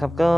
ครับก็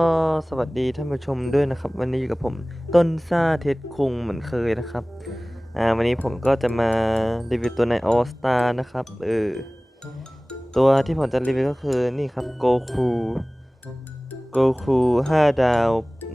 สวัสดีท่านผู้ชมด้วยนะครับ วันนี้อยู่กับผมต้นซ่าเท็ดคุงเหมือนเคยนะครับอ่าวันนี้ผมก็จะมารีวิวตัวในออสตานะครับเออตัวที่ผมจะรีวิวก็คือนี่ครับโกคูโกคู5ดาว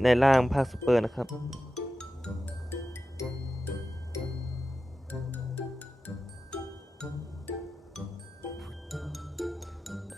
ในร่างภาคซูเปอร์นะครับ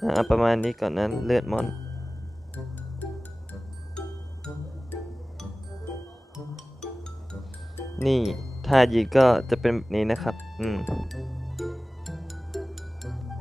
อ่าประมาณนี้ก่อนนั้นเลือดมอน นี่ท่ายิงก็จะเป็นแบบนี้นะครับ อืม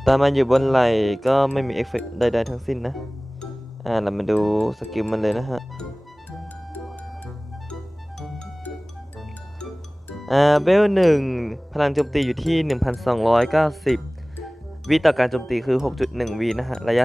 ตามมาอยู่บนไหล่ก็ไม่มีเอฟเฟกใดๆทั้งสิ้นนะ อ่า เรามาดูสกิลมันเลยนะฮะ อ่า เบลหนึ่งพลังโจมตีอยู่ที่ 1,290 วิต่อการโจมตีคือ 6.1 วินะฮะ ระยะ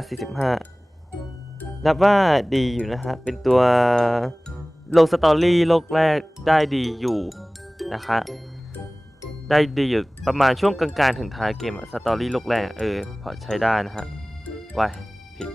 45 นับว่าดีอยู่นะฮะ เป็นตัวลงสตอรี่โลกแรกได้ดีอยู่ นะคะได้ดีอยู่ประมาณช่วงกลางๆถึงท้ายเกมสตอรี่โลกแรกเออพอใช้ได้นะฮะวายผิด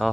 อ๋อ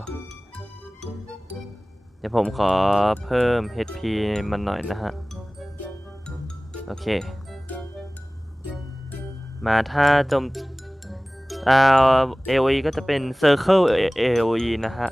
เดี๋ยวผมขอเพิ่ม HP มันหน่อยนะฮะ โอเค มาถ้าจม อ่า AOE ก็จะเป็น Circle AOE นะฮะ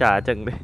ช้าจังเลย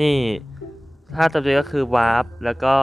นี่ถ้าจำเป็นก็คือวาร์ปแล้วก็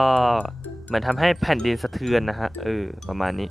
เหมือนทำให้แผ่นดินสะเทือนนะฮะ เออ ประมาณนี้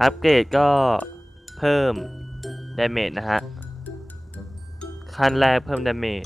อัปเกรดก็เพิ่มดาเมจนะฮะ ขั้นแรกเพิ่มดาเมจ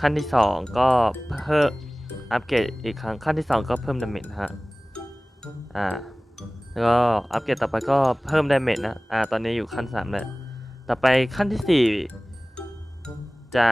ขั้นที่สองก็เพิ่มอัปเกรดอีกครั้งขั้นที่สองก็เพิ่มดาเมจนะฮะอ่าแล้วก็อัปเกรดต่อไปก็เพิ่มดาเมจนะอ่าตอนนี้อยู่ขั้นสามแล้วต่อไปขั้นที่สี่จะ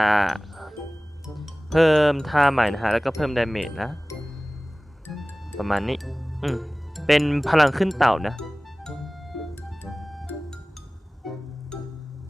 เพิ่มท่าใหม่นะฮะแล้วก็เพิ่มดาเมจนะ ประมาณนี้อืมเป็นพลังขึ้นเต่านะ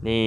นี่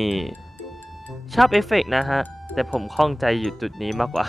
ชอบเอฟเฟกต์นะฮะ แต่ผมข้องใจอยู่จุดนี้มากกว่า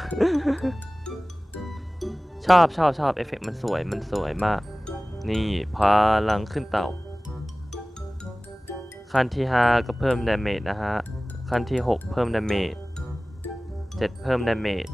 ชอบชอบชอบเอฟเฟกต์มันสวยมันสวยมาก นี่พลังขึ้นเต่า ขั้นที่ 5 ก็เพิ่มดาเมจนะฮะ ขั้นที่ 6 เพิ่มดาเมจ7เพิ่มดาเมจ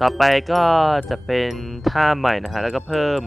ต่อไปก็จะเป็นท่าใหม่นะฮะ แล้วก็เพิ่ม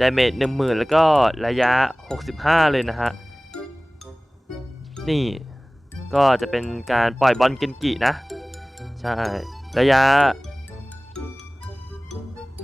ดาเมจ10,000 แล้วก็ระยะ 65 เลยนะฮะ นี่ ก็จะเป็นการปล่อยบอลเกนกินะ ใช่ ระยะ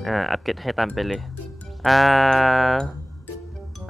อ่า อัปเกรดให้ตามไปเลย อ่า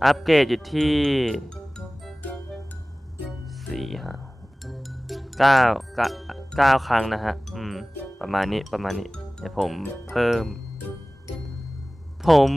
อัปเกรดอยู่ที่สี่ห้าเก้าเก้าครั้งนะฮะ อืม ประมาณนี้ ประมาณนี้ เดี๋ยวผมเพิ่ม ผม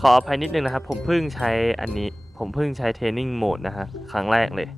ขออภัยนิดนึงนะครับ ผมเพิ่งใช้อันนี้ ผมเพิ่งใช้เทรนนิ่งโหมดนะฮะ ครั้งแรกเลย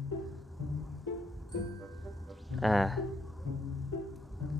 อ่า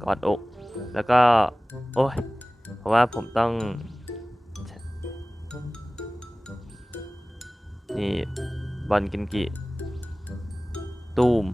กอดอก แล้วก็ โอ้ยเพราะว่าผมต้อง นี่บอลกินกิตูม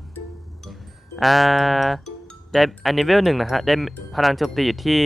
อ่าได้อันนี้เวลหนึ่งนะฮะ ได้พลังโจมตีอยู่ที่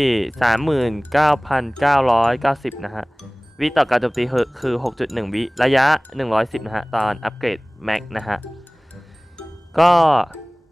39,990 นะฮะ วิต่อการโจมตีคือคือ6.1 วิ ระยะ 110 นะฮะ ตอนอัปเกรดแม็กนะฮะ ก็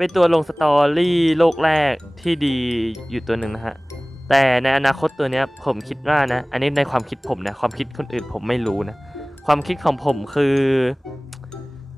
เป็นตัวลงสตอรี่โลกแรกที่ดีอยู่ตัวหนึ่งนะฮะ แต่ในอนาคตตัวเนี้ยผมคิดว่านะ อันนี้ในความคิดผมนะ ความคิดคนอื่นผมไม่รู้นะ ความคิดของผมคือ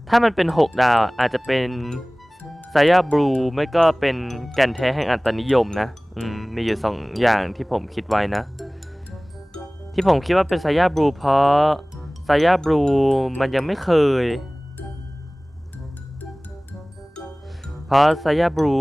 ถ้ามันเป็น 6 ดาวอาจจะเป็นไซยาบลูไม่ก็เป็นแก่นแท้แห่งอัตนิยมนะ อืม มีอยู่ 2 อย่างที่ผมคิดไว้นะ ที่ผมคิดว่าเป็นไซยาบลูเพราะไซยาบลูมันยังไม่เคย ราะไซยาบรู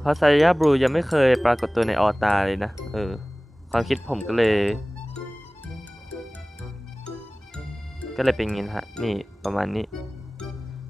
เพราะไซยาบรูยังไม่เคยปรากฏตัวในออตาเลยนะ เออ ความคิดผมก็เลย ก็เลยเป็นงี้ฮะ นี่ประมาณนี้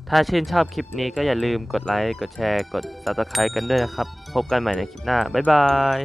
ถ้าชื่นชอบคลิปนี้ก็อย่าลืมกดไลค์ กดแชร์ กด subscribe กันด้วยนะครับ พบกันใหม่ในคลิปหน้า บ๊ายบาย